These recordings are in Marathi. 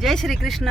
जय श्रीकृष्ण.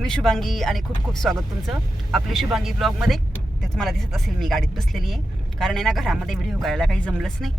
मी शुभांगी आणि खूप खूप स्वागत तुमचं. आपली शुभांगी ब्लॉगमध्ये ते तुम्हाला दिसत असेल मी गाडीत बसलेली आहे. कारण आहे ना घरामध्ये व्हिडिओ करायला काही जमलंच नाही.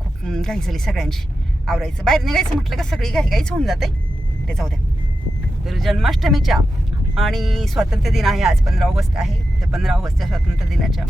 खूप घाई झाली सगळ्यांची. आवरायचं. बाहेर निघायचं म्हटलं का सगळी घाई घाईच होऊन जाते. ते जाऊ द्या. तर जन्माष्टमीच्या आणि स्वातंत्र्य दिन आहे. आज पंधरा ऑगस्ट आहे. तर पंधरा ऑगस्टच्या स्वातंत्र्य दिनाच्या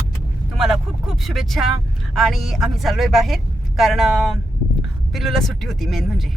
तुम्हाला खूप खूप शुभेच्छा. आणि आम्ही चाललो आहे बाहेर. कारण पिलूला पिल्लूला सुट्टी होती मेन म्हणजे.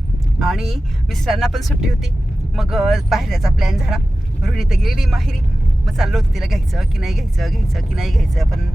आणि मिस्टरांना पण सुट्टी होती. मग अं, प्लॅन झाला. रोहिणी तर गेली माहेरी. मग चाललो होतं तिला घ्यायचं की नाही घ्यायचं घ्यायचं की नाही घ्यायचं. पण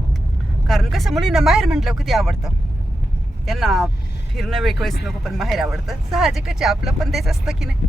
कारण कसं मुलींना बाहेर म्हटलं किती आवडतं. त्यांना फिरणं वेगवेळेस नको पण बाहेर आवडतं. साहजिकच आहे आपलं पण तेच असतं की नाही.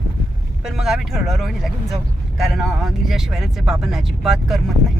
पण मग आम्ही ठरवलं रोहिणीला घेऊन जाऊ. कारण अं, गिरिजाशिवायचे बाबांना अजिबात करमत नाही.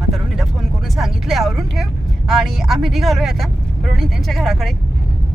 आता रोहिणीला फोन करून सांगितले आवरून ठेव. आणि आम्ही निघालोय आता. रोहिणी त्यांच्या घराकडे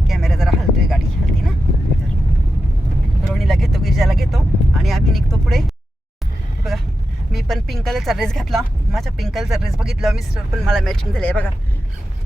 कॅमेरा जरा हलतोय गाडी हलती ना तर रोहिणीला घेतो गिरिजाला घेतो आणि आम्ही निघतो पुढे. बघा मी पण पिंक कलरचा ड्रेस घातला. माझ्या पिंक कलरचा ड्रेस बघितला मिस्टर पण मला मॅचिंग झाले. बघा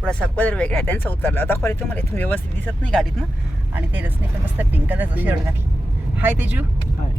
थोडासा कलर वेगळा आहे त्यांचा उतरला. दाखवले तुम्हाला इथून व्यवस्थित दिसत नाही गाडीत ना. आणि तेजसने पण मस्त पिंक कलरचा शर्ट घातला. हाय तेजू हां.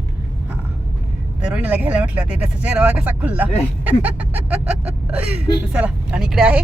तर रोहिणीला घ्यायला म्हटलं तेजसचा चेहरा बघा कसा खुल्ला. चला आणि इकडे आहे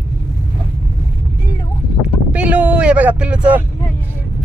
पिल्लू हे बघा पिल्लूचं.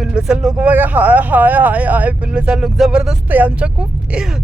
पिल्लूचा लुक बघा. हाय हाय हाय हाय. पिल्लूचा लुक जबरदस्त आहे आमच्या खूप.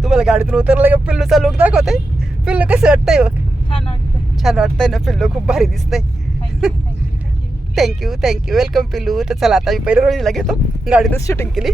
तुम्हाला गाडीतून उतरलं का पिल्लूचा लुक दाखवते? पिल्लू कसं वाटतंय बघ? छान वाटतं छान वाटतंय ना पिल्लू? खूप भारी दिसतंय. Thank you thank you thank you thank you welcome पिल्लू. तर चला आता मी पहिले रोहिणीला घेतो. गाडीतच शूटिंग केली.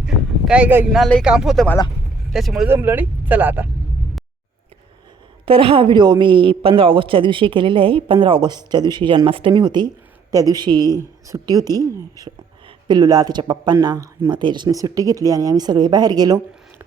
काय लई काम होतं मला. त्याच्यामुळे जमलं नाही. चला आता. तर हा व्हिडिओ मी पंधरा ऑगस्टच्या दिवशी केलेला आहे. पंधरा ऑगस्टच्या दिवशी जन्माष्टमी होती. त्या दिवशी सुट्टी होती. श- पिल्लूला तिच्या पप्पांना मग तेजसने सुट्टी घेतली आणि आम्ही सगळे बाहेर गेलो.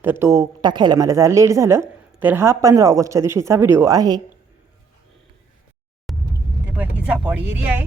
तर तो टाकायला मला जरा लेट झालं. तर हा पंधरा ऑगस्टच्या दिवशीचा व्हिडिओ आहे. ते बघा ही झापवाडी एरिया आहे.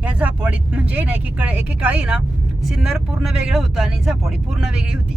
ह्या झापवाडीत म्हणजे ना एकीकडे एकेकाळी ना सिन्नर पूर्ण वेगळं होतं आणि झापवाडी पूर्ण वेगळी होती.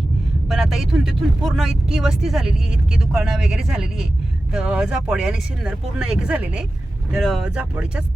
पण आता इथून तिथून पूर्ण इतकी वस्ती झालेली आहे इतकी दुकानं वगैरे झालेली आहे. तर झापवाडी आणि सिन्नर पूर्ण एक झालेले आहे. तर अं,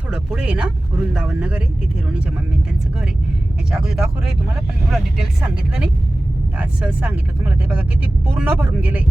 थोडं पुढे आहे ना वृंदावन नगर आहे. तिथे रोणीच्या मम्मी त्यांचं घर आहे. याच्या अगोदर दाखवलं आहे तुम्हाला पण एवढं डिटेल्स सांगितलं नाही. आज सहज सांगितलं तुम्हाला ते बघा किती पूर्ण भरून गेलंय.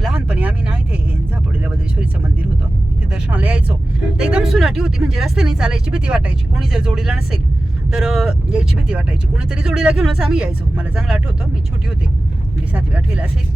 लहानपणी आम्ही ना इथे झापवाडीला बद्रेश्वरीचं मंदिर होतं. तिथे दर्शनाला यायचो. तर एकदम सुनाटी होती म्हणजे रस्त्याने चालायची भीती वाटायची. कोणी जर जोडीला नसेल तर यायची भीती वाटायची. कोणीतरी जोडीला घेऊनच आम्ही यायचो. मला चांगलं आठवतं मी छोटी होते. म्हणजे सातवी आठवीला असेल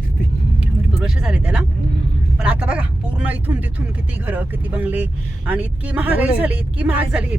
भरपूर वर्ष झाले त्याला पण आता बघा पूर्ण इथून तिथून किती घरं किती बंगले आणि इतकी महागाई झाली इतकी महाग झाली ही.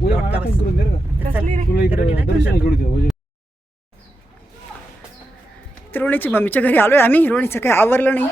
तरुणीची मम्मीच्या घरी आलोय आम्ही. रोणीचं काही आवरलं नाही.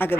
अगं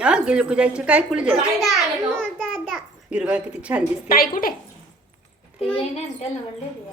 हा काय कुठे जायचं गिरगाळ किती छान दिसते. ताई कुठे?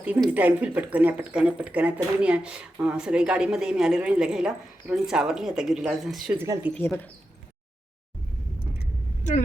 ती म्हणजे टाइम फील पटकन या पटकन या पटकन या तर रोहिणी अं, सगळी गाडीमध्ये मी आले रोहिणीला घ्यायला. रोहिणीचं आवरली आता गिरीला शूज घालती ती हे बघ.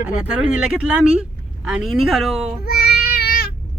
आणि आता रोहिणीला घेतला आम्ही आणि निघालो.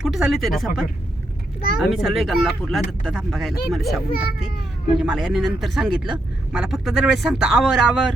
कुठे चालले ते रस आपण आम्ही चाललोय गंगापूरला दत्तधाम बघायला तुम्हाला सांगून टाकते. म्हणजे मला यांनी नंतर सांगितलं. मला फक्त दरवेळेस सांगतं आवर आवर.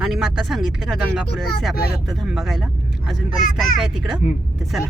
आणि मग आता सांगितलं का गंगापूर जायचं आपल्या दत्तधाम बघायला. अजून बरेच काय काय तिकडं तर चला.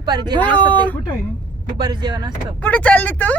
दुपारी जेवण असतं ते. दुपारी जेवण असतं. कुठे चालली तू?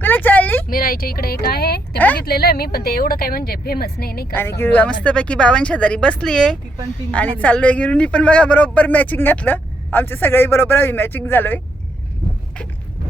कुठे चालली? मिराईच्या इकडे एक आहे. ते बघितलेलं आहे मी पण ते एवढं काय म्हणजे फेमस नाही नाही का? आणि असं गिरुआ normal. मस्तपैकी बाबां शेजारी बसली आहे. ती पण पिंक आणि चाललोय गिरुनी पण बघा बरोबर मॅचिंग घातलं. आमचे सगळे बरोबर आम्ही मॅचिंग झालोय.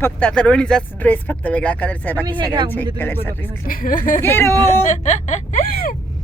फक्त आता रोहिणीचाच ड्रेस फक्त वेगळा कलरचा आहे बाकी हे घ्या, सगळ्यांचे ड्रेस गिरू!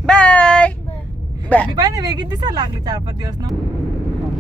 बाय बाय मी पाहिजे वेगळी दिसायला लागली चार पाच दिवस ना.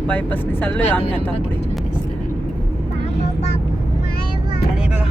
बायपासने चाललोय आम्ही आता पुढे. आणि बघा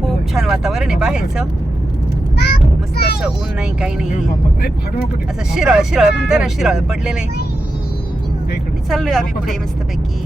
खूप छान वातावरण आहे बाहेरचं. मस्त असं ऊन नाही काही नाही. असं शिराळ शिराळ म्हणतो ना शिराळ पडलेलं आहे. चाललोय आम्ही पुढे मस्तपैकी.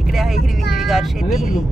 इकडे आहे हिरवी हिरवीगार शेती.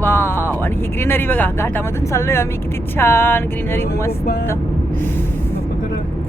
वाव आणि ही ग्रीनरी बघा घाटामधून चाललोय आम्ही. किती छान ग्रीनरी मस्त.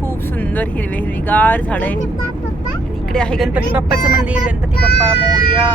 खूप सुंदर हिरवे हिरवीगार झाड आहे इकडे आहे गणपती बाप्पाचं मंदिर. गणपती बाप्पा मोरया.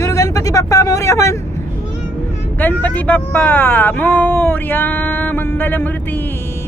गुरु गणपती बाप्पा मोरया म्हण. गणपती बाप्पा मोरया मंग मंगलमूर्ती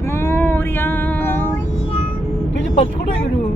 मोर्या. तुझी पल्स कुठे गेलो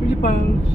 तुझी पल्स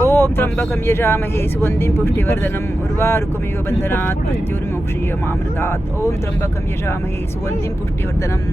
ओम त्र्यंबकं यजामहे सुगंधिं पुष्टिवर्धनम् उर्वारुकमिव बन्धनात् मृत्युर्मोक्षीयमामृतात् ओम त्र्यंबकं यजामहे सुगंधिं पुष्टिवर्धनम्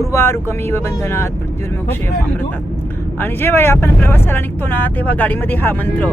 उर्वारुकमिव बंधनात मृत्युर्मोक्षीयमामृतात् आणि जेव्हा आपण प्रवासाला निघतो ना तेव्हा गाडीमध्ये हा मंत्र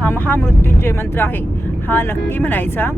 हा महामृत्युंजय मंत्र आहे. हा नक्की म्हणायचा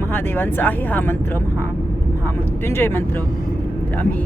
महादेवांचा आहे हा मंत्र महा महामृत्युंजय मंत्र. आम्ही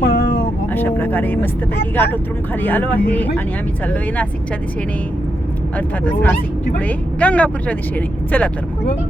अशा प्रकारे मस्तपैकी गाठ उतरून खाली आलो आहे आणि आम्ही चाललोय नाशिकच्या दिशेने. अर्थातच नाशिक पुढे गंगापूरच्या दिशेने. चला तर मग.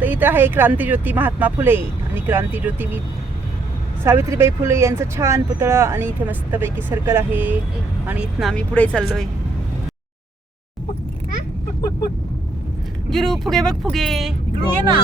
तर इथं आहे क्रांतीज्योती महात्मा फुले आणि क्रांतीज्योती वि सावित्रीबाई फुले यांचं छान पुतळा आणि इथे मस्तपैकी सर्कल आहे. आणि इथनं आम्ही पुढे चाललोय. गिरू फुगे बघ फुगे. ये ना.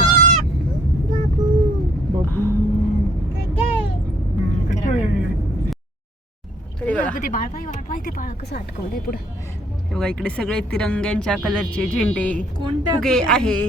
ते बाळ पाय बाळ पाय ते बाळ कसं अटकवलंय पुढं? हे बघा इकडे सगळे तिरंग्यांच्या कलरचे झेंडे फुगे आहे.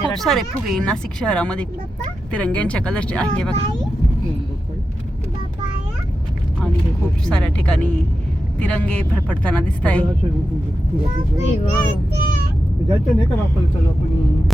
खूप सारे फुगे नाशिक शहरामध्ये तिरंग्यांच्या कलरचे आहे बघा. आणि खूप साऱ्या ठिकाणी तिरंगे फडफडताना दिसत आहे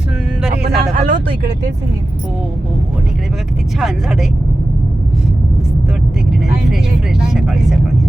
सुंदर हे झाडं आलो. होतो इकडे तेच हे हो हो हो इकडे बघा किती छान झाड आहे. मस्त वाटते फ्रेश 98, फ्रेश सकाळी 98. सकाळी.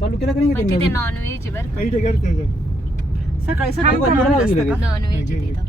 चालू केलं का नाही म्हणजे ते त्यांनी? नॉन व्हेज बरं काही ठिकाणी त्याच्यात. सकाळी सकाळी थांब, बनवलं असतं. का? नॉन व्हेज तिथं.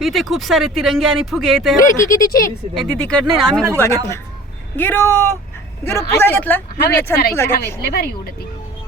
इथे खूप सारे तिरंगे आणि फुगे येते. कितीची? तिकडे नाही आम्ही फुगा घेतला. गिरो गिरो फुगा घेतला. हवेत छान फुगा करायची घेतला हवेत. लय भारी उडती.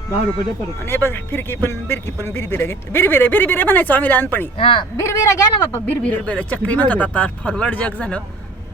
दहा रुपये द्या परत. आणि हे बघ फिरकी पण बिरकी पण बिरबिरे घेतले. बिरबिरे बिरबिरे म्हणायचो आम्ही लहानपणी. हा बिरबिरा घ्या ना बाबा बिरबिर. बिरबिरे चक्री म्हणतात आता. फॉरवर्ड जग झालं.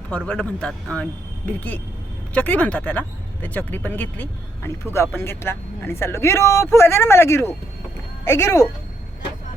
फॉरवर्ड म्हणतात. अं, बिरकी चक्री म्हणतात त्याला. ते चक्री पण घेतली आणि फुगा पण घेतला. आणि चाललो गिरू फुगा दे ना मला गिरू. ए गिरू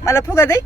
मला फुगा दे.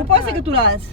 उपवास आहे का तुला आज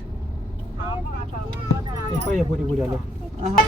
पाहिजे पुरी पुरी आलं अहा.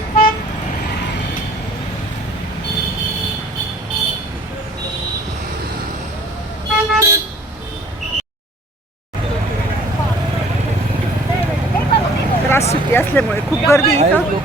तर आज सुट्टी असल्यामुळे खूप गर्दी इथं.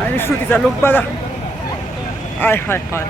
आणि श्रुतीचा लुक बघा. आय हाय हाय.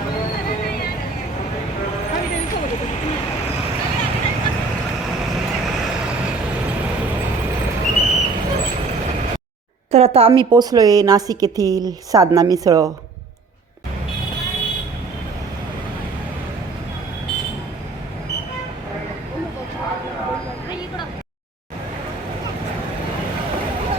तर आता आम्ही पोचलोय नाशिक येथील साधना मिसळ.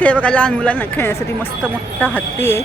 ते बघा लहान मुलांना खेळण्यासाठी मस्त मोठा हत्ती आहे.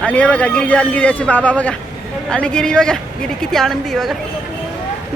आणि हे बघा गिरिजान गिर्याचे बाबा बघा. आणि गिरी बघा गिरी किती आनंदी बघा.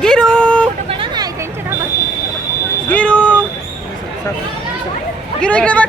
गिरू! गिरू! गिरू इकडे बघ.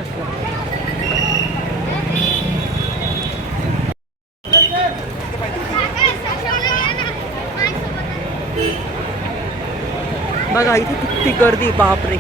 बघा इथे किती गर्दी बापरे.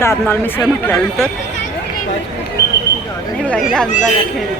साधनाल मिसळ म्हटल्यानंतर. आणि बघा ही लहान मुलांना खेळणे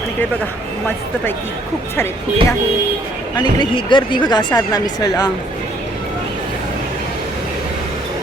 आणि इकडे बघा मस्तपैकी खूप सारे फुले आहे आणि इकडे ही गर्दी बघा साधना मिसळला.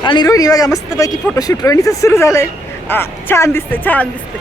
आणि रोहिणी बघा मस्तपैकी फोटोशूट रोहिणीचं सुरू झालंय. छान दिसते छान दिसते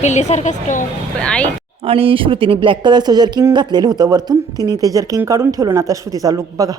पिल्लीसारखं स्टॉप आई. आणि श्रुतीने ब्लॅक कलरचं जर्किंग घातलेलं होतं वरतून. तिने ते जर्किंग काढून ठेवलं ना आता श्रुतीचा लुक बघा.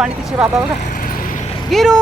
आणि तिचे बाबा बघा. गिरू.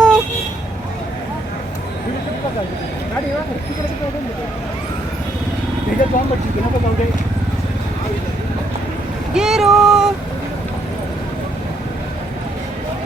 गिरू!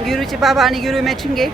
गिरूचे बाबा आणि गिरू मॅचिंग आहे.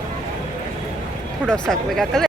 थोडासा वेगळा कलर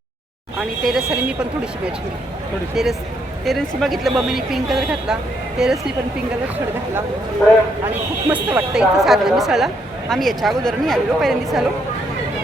आणि तेरसने मी पण थोडीशी मॅच केली तेरस तेरसने बघितलं मम्मीने पिंक कलर घातला. तेरसने पण पिंक कलर शर्ट घातला. आणि खूप मस्त वाटतं इथं साधना मिसळला. आम्ही याच्या अगोदर नाही आलेलो पहिल्यांदाच आलो.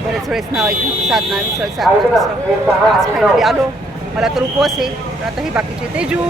बरेच वेळेस नाव ऐकून साधना मिसळ साधना मिसळ आज फायनली आलो. मला तर उपवास आहे. तर आता हे बाकीचे तेजू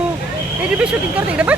तेजू बी शूटिंग करते इकडे बघ.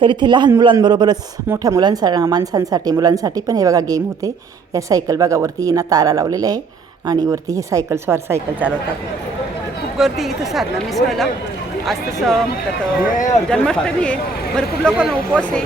तर इथे लहान मुलांबरोबरच मोठ्या मुलांसा माणसांसाठी मुलांसाठी पण हे बघा गेम होते. या सायकल बघावरती ना तारा लावलेल्या आहे. आणि वरती हे सायकल स्वार सायकल चालवतात. खूप गर्दी इथं साधना मिसळला. आज तसं म्हटलं तर जन्माष्टमी आहे. भरपूर लोकांना उपवास आहे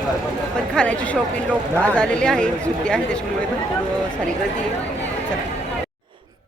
पण खाण्याचे शौकीन लोक आज आलेले आहे. सुट्टी आहे त्याच्यामुळे भरपूर सारी गर्दी आहे.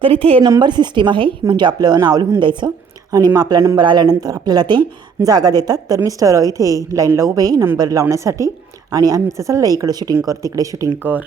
तर इथे नंबर सिस्टीम आहे म्हणजे आपलं नाव लिहून द्यायचं. आणि मग आपला नंबर आल्यानंतर आपल्याला ते जागा देतात. तर मिस्टर इथे लाईनला उभे नंबर लावण्यासाठी. आणि आमचं चाललं आहे इकडं शूटिंग कर तिकडे शूटिंग कर.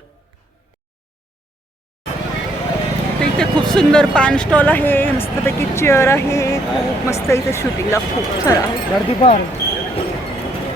सुंदर पान स्टॉल आहे मस्तपैकी चेअर आहे खूप मस्त इथे शूटिंगला खूप सारं आहे.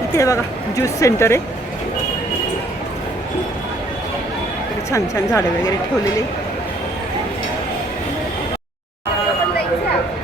इथे बघा ज्यूस सेंटर आहे. छान छान झाडं वगैरे ठेवलेले.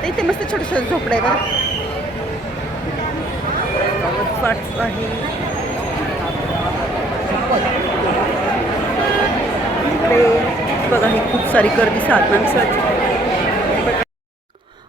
इथे मस्त छोटं छोटं झोपडं आहे बघा Flowers आहे इकडे बघा ही खूप सारी गर्दी साधना मिसळची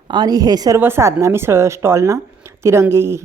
आणि हे सर्व साधना मिसळ स्टॉल ना तिरंगी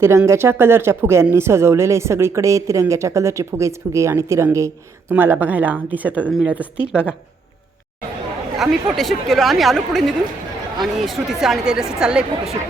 तिरंग्याच्या कलरच्या फुग्यांनी सजवलेले. सगळीकडे तिरंग्याच्या कलरचे फुगेच फुगे आणि तिरंगे तुम्हाला बघायला दिसत मिळत असतील. बघा. आम्ही फोटोशूट केलो. आम्ही आलो पुढे निघून. आणि श्रुतीचं आणि ते जसं चाललं आहे फोटोशूट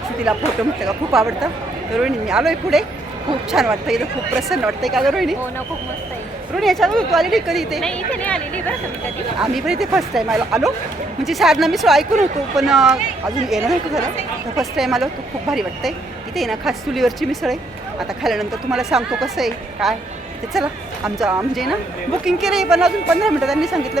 श्रुतीला फोटो म्हटलं का? खूप आवडतं. तर रोहिणी मी आलो आहे पुढे. खूप छान वाटतं. इथं खूप प्रसन्न वाटतंय का रोहिणी? हो ना खूप मस्त आहे रोहिणी याच्या अगोदर तू आली नाही कधी इथे? नाही इथे नाही आलेली बरं का मी कधी. आम्ही पण इथे फर्स्ट टाईम आलो. आलो? म्हणजे साधना मी ऐकून होतो पण अं, अजून येणं नव्हतं झालं तर फर्स्ट टाईम आलो तो खूप भारी वाटतंय. इथे आहे ना खास चुलीवरची मिसळ आहे. आता खाल्यानंतर तुम्हाला सांगतो कसं आहे काय? ते चला. आमचं म्हणजे ना बुकिंग केलं आहे पण अजून पंधरा मिनटं त्यांनी सांगितलं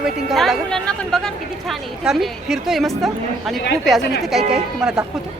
वेटिंग करावं लहान लागेल. मुलांना पण बघा ना किती छान आहे तर आम्ही म्हणजे फिरतोय मस्त. आणि खूप आहे अजून इथे काही काही तुम्हाला दाखवतो.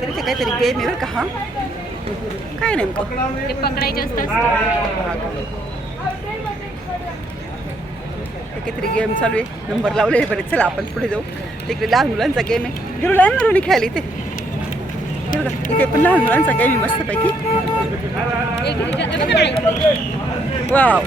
तर इथे काहीतरी गेम आहे बरं का हा? काय नेमकं ते पकडायचे असतात. ते काहीतरी गेम चालू आहे. नंबर लावले बरेच. चला आपण पुढे जाऊ. तिकडे लहान मुलांचा गेम आहे. घेऊ लहान मुलांनी खेळायला इथे. इथे पण लहान मुलांचा गेम आहे मस्तपैकी. वाव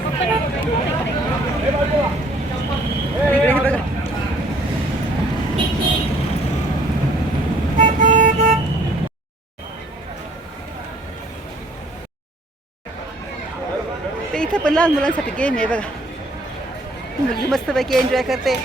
इकडे हे बघा. पण लहान मुलांसाठी गेम आहे बघा. मुलगी मस्तपैकी एन्जॉय करते.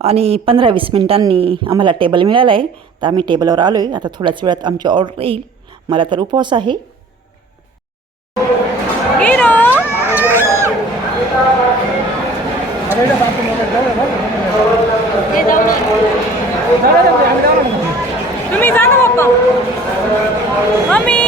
आणि पंधरा वीस मिनिटांनी आम्हाला टेबल मिळाला आहे तर आम्ही टेबलवर आलो आहे आता थोड्याच वेळात आमची ऑर्डर येईल. मला तर उपवास आहे ते जाऊन आले. तुम्ही जा ना पप्पा मम्मी.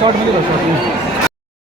शॉर्टमध्ये बस शॉर्ट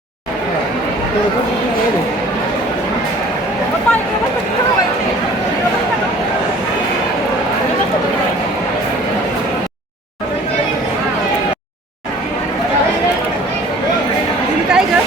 तुम्ही काय ग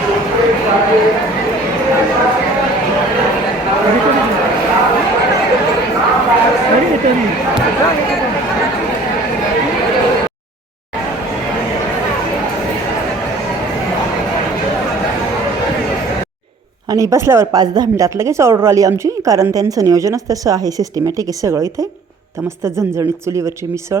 आणि बसल्यावर पाच दहा मिनटात लगेच ऑर्डर आली आमची कारण त्यांचं नियोजनच तसं आहे सिस्टमॅटिक आहे सगळं इथे. तर मस्त झणझणीत चुलीवरची मिसळ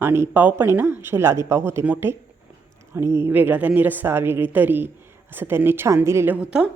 आणि पाव पण आहे ना असे लादी पाव होते मोठे. आणि वेगळा त्यांनी रस्सा वेगळी तरी असं त्यांनी छान दिलेलं होतं.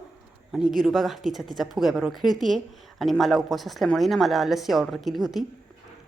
आणि गिरू बघा तिचा तिचा फुग्याबरोबर खेळती आहे आणि मला उपवास असल्यामुळे ना मला लस्सी ऑर्डर केली होती.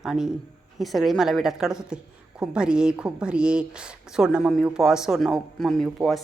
आणि हे सगळे मला वेडात काढत होते. खूप भारी आहे खूप भारी आहे. सोडणं मम्मी उपवास सोडणं उप- मम्मी उपवास.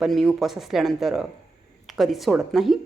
पण मी उपवास असल्यानंतर कधीच सोडत नाही.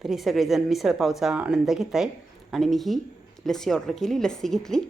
तर हे सगळेजण मिसळपावचा आनंद घेत आहे आणि मी ही लस्सी ऑर्डर केली लस्सी घेतली.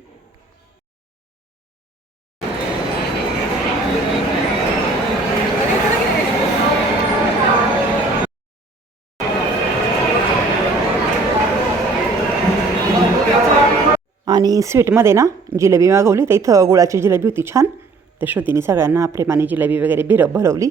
आणि स्वीटमध्ये ना जिलेबी मागवली. तर इथं गुळाची जिलेबी होती छान. तर श्रुतीने सगळ्यांना प्रेमाने जिलेबी वगैरे बिर भरवली.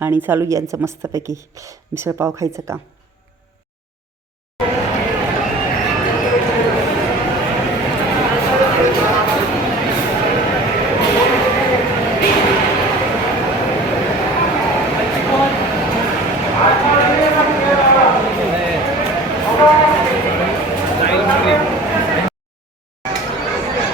आणि चालू यांचं मस्तपैकी. मिसळपाव खायचं का?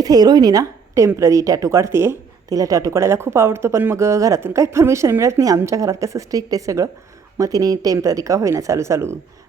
इथे रोहिणी ना टेंपररी टॅटू काढते तिला टॅटू काढायला खूप आवडतो पण मग घरातून काही परमिशन मिळत नाही. आमच्या घरात कसं स्ट्रिक्ट आहे सगळं. मग तिने टेंपररी का होईना चालू चालू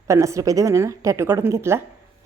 पन्नास रुपये देऊन आहे ना टॅटू काढून घेतला.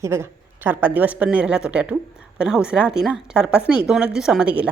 हे बघा चार पाच दिवस पण नाही राहिला तो टॅटू पण हौस राहते ना चार पाच नाही दोनच दिवसामध्ये गेला.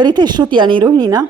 तर इथे श्रुती आणि रोहिणी ना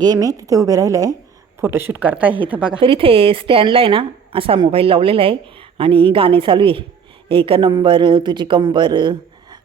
गेम आहे तिथे उभे राहिले आहे. फोटोशूट करताय इथं बघा. तर इथे स्टँडला आहे ना असा मोबाईल लावलेला आहे आणि गाणे चालू आहे. एक नंबर तुझी कंबर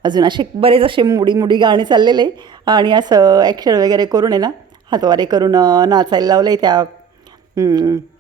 अजून असे बरेच असे मुडी मुडी गाणे चाललेले आणि असं ॲक्शन वगैरे करून आहे ना हातवारे करून नाचायला लावलं आहे त्या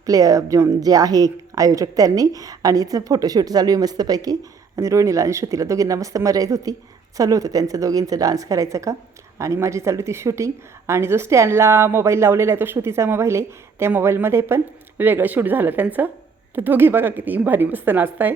प्ले जो जे आहे आयोजक त्यांनी. आणि इथं फोटोशूट चालू आहे मस्तपैकी. आणि रोहिणीला आणि श्रुतीला दोघींना मस्त मजा येत होती. चालू होतं त्यांचं दोघींचं डान्स करायचं का? आणि माझी चालू ती शूटिंग आणि जो स्टँडला मोबाईल लावलेला आहे तो श्रुतीचा मोबाईल आहे त्या मोबाईलमध्ये पण वेगळं शूट झालं त्यांचं. तर दोघी बघा किती भारी मस्त नाचताय.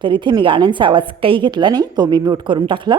तर इथे मी गाण्यांचा आवाज काही घेतला नाही तो मी म्यूट करून टाकला.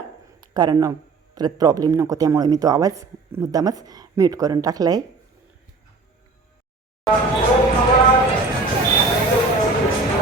कारण परत प्रॉब्लेम नको त्यामुळे मी तो आवाज मुद्दामच म्यूट करून टाकला आहे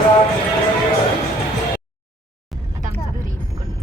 आता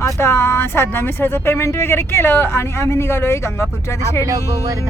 आता साधना मिसळचं पेमेंट वगैरे केलं आणि आम्ही निघालोय गंगापूरच्या दिशेने. आपलं गोवर्धन.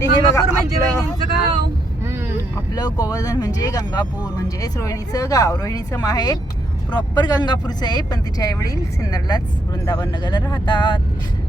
ते हे बघा, गंगापूर म्हणजे आपलं- वहिनींचं गाव. हम्म. आपलं गोवर्धन म्हणजे गंगापूर म्हणजेच रोहिणीचं गाव. रोहिणीचं माहेर प्रॉपर गंगापूरचं आहे पण तिच्या आईवडील सिन्नरलाच वृंदावन नगरला राहतात.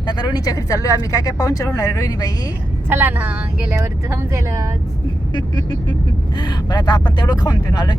आता रोहिणीच्या घरी चाललोय आम्ही. काय काय पाहुणचार होणार आहे रोहिणीबाई चला ना गेल्यावर समजेलच. पण आता आपण तेवढं खाऊन पिऊन आलोय.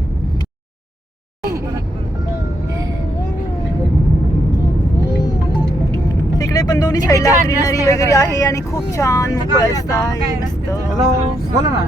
तिकडे पण दोन्ही साईडला ग्रीनरी वगैरे आहे आणि खूप छान मोकळं रस्ता आहे मस्त. हॅलो बोला ना.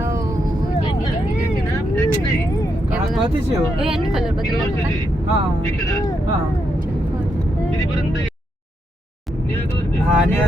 कलर बदलला? हा.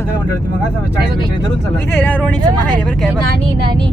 म्हणलं मग असं चाळीस मिनिटं धरून चला इथे ना रोहिणीचं माहेर आहे बरं काय हे बघ. नानी नानी.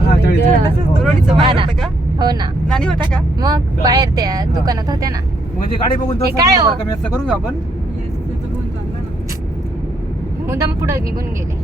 हा चाळीस माहेर हा. होतं का? हो ना. नानी होता का? मग बाहेर त्या दुकानात होत्या ना. म्हणजे गाडी बघून काय? कमी असं करू आपण येस, त्याचं फोन चालला ना मुद्दाम पुढे निघून गेले.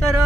तर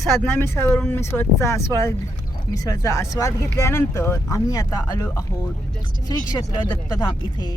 साधना मिसळवरून मिसळचा आस्वाद मिसळचा आस्वाद घेतल्यानंतर आम्ही आता आलो आहोत श्री क्षेत्र दत्तधाम इथे.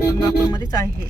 गंगापूरमध्येच आहे.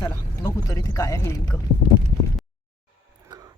चला बघू तर इथे काय आहे नेमकं.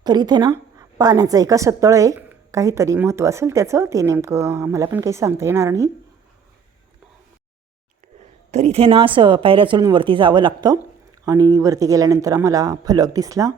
तर इथे ना पाण्याचं एक सत्तळ आहे. काहीतरी महत्त्व असेल त्याचं ते नेमकं आम्हाला पण काही सांगता येणार नाही. तर इथे ना असं पायऱ्या चढून वरती जावं लागतं. आणि वरती गेल्यानंतर आम्हाला फलक दिसला.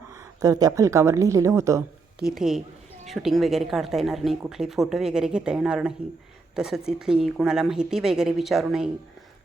तर त्या फलकावर लिहिलेलं होतं की इथे शूटिंग वगैरे काढता येणार नाही कुठले फोटो वगैरे घेता येणार नाही. तसंच इथली कुणाला माहिती वगैरे विचारू नये.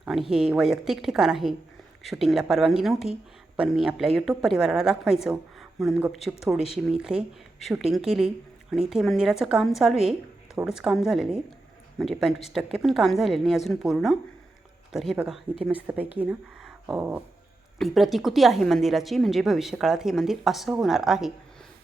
आणि हे वैयक्तिक ठिकाण आहे. शूटिंगला परवानगी नव्हती पण मी आपल्या यूट्यूब परिवाराला दाखवायचं. म्हणून गपचूप थोडीशी मी इथे शूटिंग केली. आणि इथे मंदिराचं काम चालू आहे. थोडंच काम झालेलं आहे. म्हणजे पंचवीस टक्के पण काम झालेलं नाही अजून पूर्ण. तर हे बघा इथे मस्तपैकी ना ही प्रतिकृती आहे मंदिराची म्हणजे भविष्यकाळात हे मंदिर असं होणार आहे.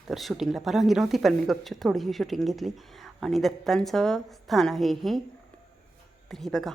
तर शूटिंगला परवानगी नव्हती पण मी गपचूप थोडीशी शूटिंग घेतली. आणि दत्तांचं स्थान आहे हे. तर हे बघा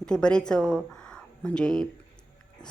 इथे बरेच म्हणजे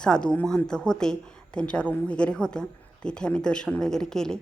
साधू महंत होते त्यांच्या रूम वगैरे होत्या. तिथे आम्ही दर्शन वगैरे केले.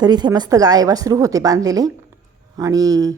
तर इथे मस्त गाय वासरू होते बांधलेले. आणि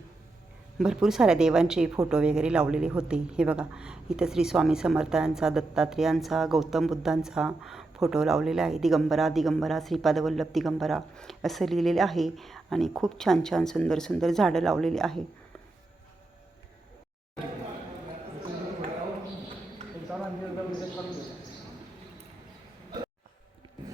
भरपूर साऱ्या देवांचे फोटो वगैरे लावलेले होते. हे बघा इथं श्री स्वामी समर्थांचा दत्तात्रेयांचा गौतम बुद्धांचा फोटो लावलेला आहे. दिगंबरा दिगंबरा श्रीपादवल्लभ दिगंबरा असं लिहिलेलं आहे आणि खूप छान छान सुंदर सुंदर झाडं लावलेली आहे.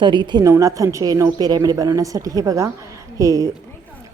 तर इथे नवनाथांचे नऊ पिरॅमिड बनवण्यासाठी हे बघा हे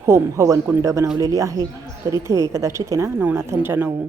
होम हवनकुंड बनवलेली आहे. तर इथे कदाचित आहे ना नवनाथांच्या नऊ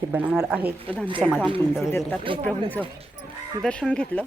हे बनवणार आहे समाधी प्रभूंचं दर्शन घेतलं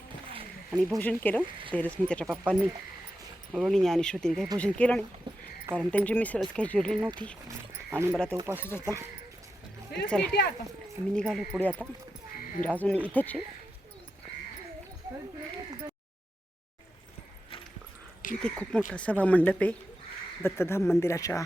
आणि भोजन केलं. ते रश्मीच्या पप्पांनी रोणीने आणि श्रुतीने काही भोजन केलं नाही कारण त्यांची मिसळच काही जिरली नव्हती. आणि मला तर उपासच होता. चला मी निघालो पुढे आता. म्हणजे अजून इथेच आहे. इथे खूप मोठा सभा मंडप आहे. दत्तधाम मंदिराच्या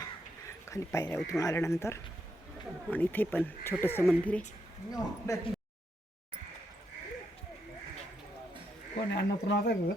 खाली पायऱ्या उतरून आल्यानंतर आणि इथे पण छोटंसं मंदिर आहे. कोण अन्नपूर्णाचा?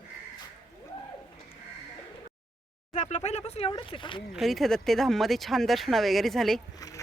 आपला पहिल्यापासून एवढंच आहे का? तर इथे दत्तेधाममध्ये छान दर्शन वगैरे झाले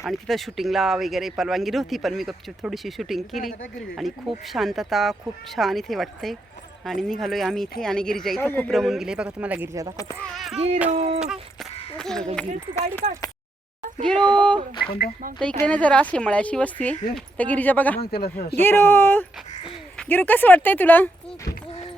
आणि तिथं शूटिंगला वगैरे परवानगी नव्हती पण मी गपचूप थोडीशी शूटिंग केली आणि खूप शांतता खूप छान इथे वाटते आणि निघालोय आम्ही इथे आणि गिरिजा इथे खूप रमून गेले. बघा तुम्हाला गिरिजा दाखवतो. गिरो! गाडी गिरो. तर इकडे ना जरा अशी मळ्याची वस्ती तर गिरिजा बघा. गिरो. गिरू कसं वाटतंय तुला?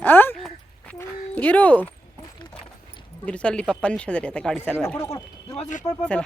आ गिरू. गिरू चालली पप्पांनी शेजारी आता गाडी चालवायला. चला.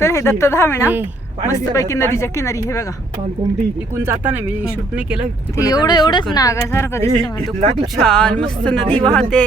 तर हे दत्तधाम आहे ना? मस्तपैकी नदीच्या किनारी हे बघा. पान कोंबडी इकून जाताना मी शूट नाही केलं. तिकडून एवढं जाताना एवढंच shoot नागासारखं दिसतं मला. करते. खूप छान मस्त नदी वाहते.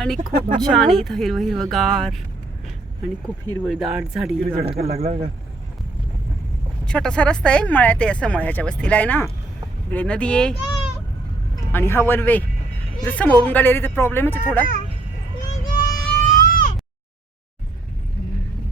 आणि खूप छान इथं हिरवं हिरवगार. आणि खूप हिरवळदाट झाडी लागला का छोटासा रस्ता आहे मळ्यात आहे असं मळ्याच्या वस्तीला आहे ना. इकडे नदी आहे. आणि हा वन वे जर समोरून गाडी आली तर प्रॉब्लेमच आहे थोडा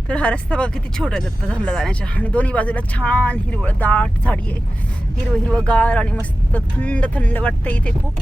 तर हा रस्ता बघा किती छोटा आहे. दत्त धामला जाण्याच्या. आणि दोन्ही बाजूला छान हिरवळ दाट झाडी आहे. हिरवं हिरवगार आणि मस्त थंड थंड वाटतं इथे खूप.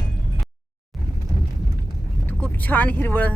खूप छान हिरवळ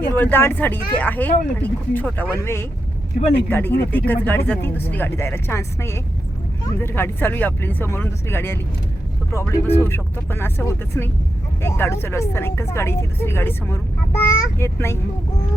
हिरवळ दाट झाडी इथे आहे. आणि खूप छोटा वन वे एक गाडी गेली तर एकच गाडी जाते दुसरी गाडी जायला चान्स नाही आहे जर गाडी चालू आहे आपली समोरून दुसरी गाडी आली तर प्रॉब्लेमच होऊ शकतो. पण असं होतच नाही. एक गाडी चालू असताना एकच गाडी इथे दुसरी गाडी समोरून येत नाही.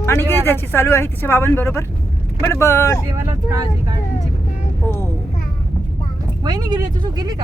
आणि काही त्याची चालू आहे तिच्या बाबांबरोबर. बरोबर देवालाच काळजी काढण्याची हो. वहिनी गेली का?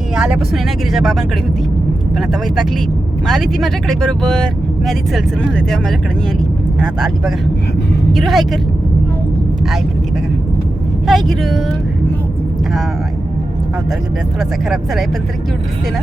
मी आल्यापासून आहे ना गिरीच्या बाबांकडे होती. पण आता वय टाकली मग आली ती माझ्याकडे बरोबर. मी आधी चल चल म्हणते तेव्हा माझ्याकडे नाही आली. आणि आता आली बघा. गिरू हाय कर. आय म्हणते बघा. हाय गिरू. हाय. अवतार गिरा थोडासा खराब झालाय पण तरी क्यूट दिसते ना.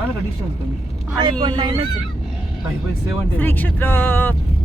मला का डिस्टन्स कमी आणि पण आहे. काही पण सेवन श्री क्षेत्र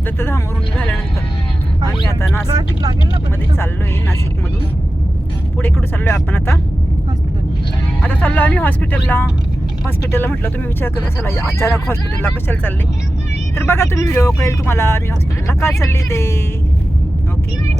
दत्तधामवरून निघाल्यानंतर आम्ही आता नाशिक ट्रॅफिक लागेल ना मध्ये चाललोय नाशिक मधून पुढे कुठे चाललोय आपण आता? हॉस्पिटल. आता चाललो आम्ही हॉस्पिटलला. हॉस्पिटलला म्हटलं तुम्ही विचार करत असाल अचानक हॉस्पिटलला कशाला चालले? तर बघा तुम्ही व्हिडिओ कळेल तुम्हाला मी हॉस्पिटलला का चालले ते. इथे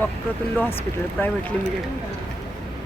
वक्रतुंड हॉस्पिटल प्रायव्हेट लिमिटेड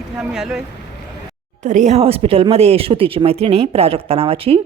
इथे आम्ही आलो आहे तर ह्या हॉस्पिटलमध्ये श्रुतीची मैत्रिणी प्राजक्ता नावाची.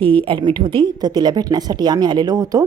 ती ॲडमिट होती तर तिला भेटण्यासाठी आम्ही आलेलो होतो.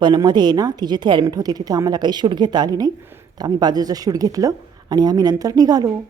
पण मध्ये ना ती जिथे ॲडमिट होती तिथे आम्हाला काही शूट घेता आली नाही. तर आम्ही बाजूचं शूट घेतलं आणि आम्ही नंतर निघालो.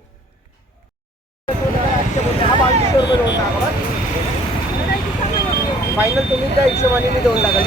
फायनल तुम्ही त्या हिशोबाने मी देऊन टाकाल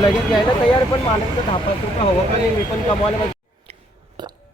लगेच घ्यायला तयार पण मला तर धापाच रुपये हवं का नाही मी पण कमवायला.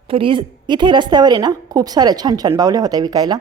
तरी इथे रस्त्यावर आहे ना खूप साऱ्या छान छान बावल्या होत्या विकायला.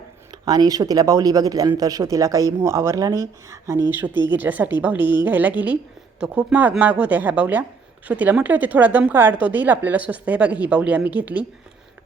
आणि श्रुतीला बाहुली बघितल्यानंतर श्रुतीला काही मोह आवरला नाही. आणि श्रुती गिरजासाठी बाहुली घ्यायला गेली. तो खूप महाग महाग होत्या ह्या बाहुल्या. श्रुतीला म्हटले होते थोडा दम काढ तो देईल आपल्याला स्वस्त हे बघा ही बाहुली आम्ही घेतली.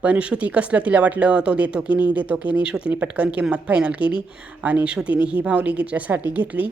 पण श्रुती कसलं तिला वाटलं तो देतो की नाही देतो की नाही श्रुतीने पटकन किंमत फायनल केली. आणि श्रुतीने ही बाहुली गिरजासाठी घेतली.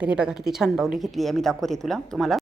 तर हे बघा किती छान बाहुली घेतली आम्ही दाखवते तुला तुम्हाला.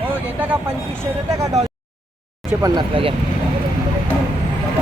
हो पंचवीसशे? पन्नासला घ्या.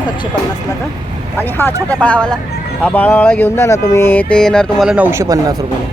सातशे पन्नासला का? आणि हा छोटा बाळावाला. हा बाळावाळा घेऊन द्या ना तुम्ही. ते येणार तुम्हाला नऊशे पन्नास रुपये.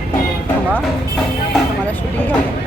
मला शूटिंग घ्यावं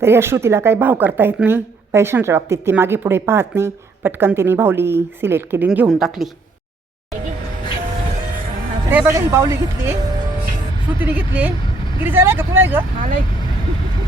तर या श्रुतीला काही भाव करता येत नाही. पैशांच्या बाबतीत ती मागे पुढे पाहत नाही. पटकन तिने बावली सिलेक्ट केली आणि घेऊन टाकली. ते बघा ही बावली घेतली. श्रुतीने घेतली. गिरिजाला का? तुला आहे ग?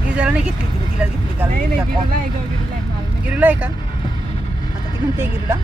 गिरिजाला नाही घेतली तिने. तिला घेतली का? नाही नाही गिरीला आहे आहे. आहे का? म्हणते गिरीला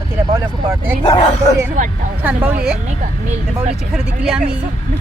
तर तिला बावल्या खूप आवडते. एक बावली आहे ना? वाटतं छान बावली आहे. नाही का? नेल त्या बावलीची खरेदी केली आम्ही.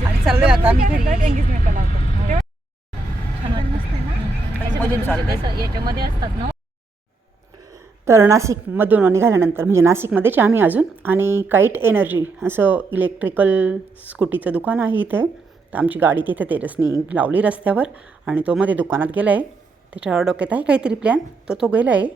आणि चाललोय आता आम्ही घरी. मधून चाललोय. याच्यामध्ये असतात ना? तर नाशिकमधून निघाल्यानंतर म्हणजे नाशिकमध्येच आहे आम्ही अजून. आणि काईट एनर्जी असं इलेक्ट्रिकल स्कूटीचं दुकान आहे इथे. तर आमची गाडी तिथे तेजसनी लावली रस्त्यावर. आणि तो मध्ये दुकानात गेला आहे त्याच्यावर डोक्यात आहे काहीतरी प्लॅन तर तो गेला आहे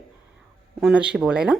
ओनरशी बोलायला.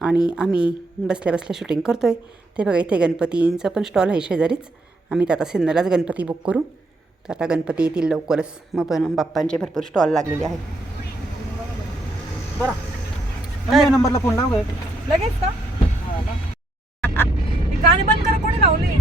आणि आम्ही बसल्या बसल्या शूटिंग करतो आहे ते बघा इथे गणपतींचं पण स्टॉल आहे शेजारीच. आम्ही तर आता सिन्नरलाच गणपती बुक करू. तर आता गणपती येतील लवकरच. मग पण बाप्पांचे भरपूर स्टॉल लागलेले आहेत. काय? नंबरला फोन लाव. लगेच का? ही गाणी बंद करा कोणी लावली?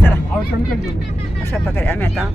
चला. अशा प्रकारे आम्ही आता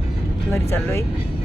घरी चाललो आहे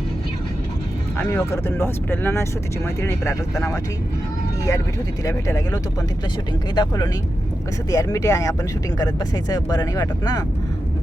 आम्ही वक्रतुंड हॉस्पिटलला ना श्रुतीची मैत्रिणी प्राजक्ता नावाची. ती ॲडमिट होती तिला भेटायला गेलो होतो पण तिथलं शूटिंग काही दाखवलं नाही. कसं ती ॲडमिट आहे आणि आपण शूटिंग करत बसायचं बरं नाही वाटत ना.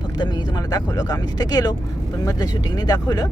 फक्त मी तुम्हाला दाखवलं का आम्ही तिथे गेलो पण मधलं शूटिंग नाही दाखवलं.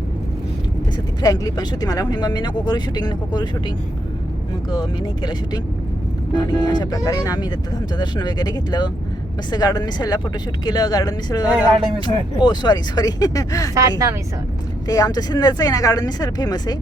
तसं ती फ्रँकली पण श्रुती मला म्हणे मम्मी नको करू शूटिंग नको करू शूटिंग मग मी नाही केलं शूटिंग आणि अशा प्रकारे ना आम्ही दत्तधामचं दर्शन वगैरे घेतलं. मस्त गार्डन मिसळला फोटोशूट केलं. गार्डन मिसळ. ओ सॉरी सॉरी साधना मिसळ ते आमचं सिन्नरचं आहे ना गार्डन मिसळ फेमस आहे.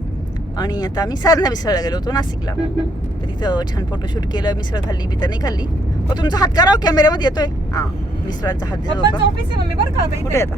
आणि आता आम्ही साधना मिसळला गेलो होतो नाशिकला. तर तिथं छान फोटोशूट केलं मिसळ खाल्ली बी तर नाही खाल्ली. हो तुमचा हात करा कॅमेऱ्यामध्ये येतोय? हां मिसळांचा हात दिला कुठे आता?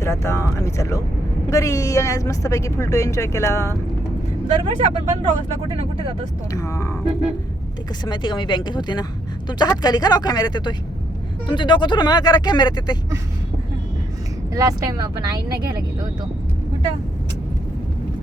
तर आता आम्ही चाललो. घरी आणि आज मस्तपैकी फुलटो एन्जॉय केला. दरवर्षी आपण पंधरा ऑगस्टला कुठे ना कुठे जात असतो. हां. ते कसं माहिती का मी बँकेत होते ना. तुमचा हात खाली करा कॅमेऱ्यात येतोय. तुमचं डोकं थोडं मला करा कॅमेऱ्यात येतोय. लास्ट टाइम आपण आईंना घ्यायला गेलो होतो. कुठं?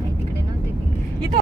आई तिकडे नव्हते ती. इथं.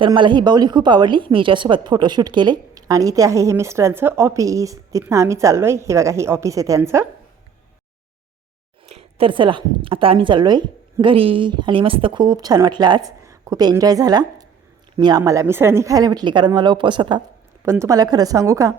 तर मला ही बाऊली खूप आवडली. मी हिच्यासोबत फोटोशूट केले. आणि इथे आहे हे मिस्टरांचं ऑफिस तिथनं आम्ही चाललो आहे हे बघा हे ऑफिस आहे त्यांचं. तर चला आता आम्ही चाललो आहे घरी. आणि मस्त खूप छान वाटलं आज. खूप एन्जॉय झाला. मी आम्हाला मिसळ नाही खायला भेटली कारण मला उपवास होता. पण तुम्हाला खरं सांगू का?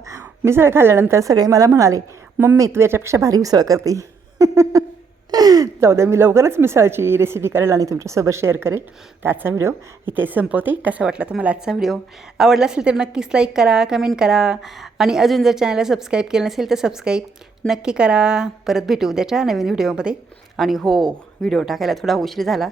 मिसळ खाल्ल्यानंतर सगळे मला म्हणाले मम्मी तू याच्यापेक्षा भारी मिसळ करते. जाऊ द्या मी लवकरच मिसळची रेसिपी करेल आणि तुमच्यासोबत शेअर करेल. तर आजचा व्हिडिओ इथे संपवते. कसा वाटला तुम्हाला आजचा व्हिडिओ आवडला असेल तर नक्कीच लाईक करा कमेंट करा. आणि अजून जर चॅनलला सबस्क्राईब केलं नसेल तर सबस्क्राईब नक्की करा. परत भेटू उद्याच्या नवीन व्हिडिओमध्ये आणि हो व्हिडिओ टाकायला थोडा उशीर झाला.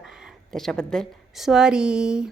त्याच्याबद्दल सॉरी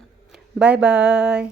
बाय बाय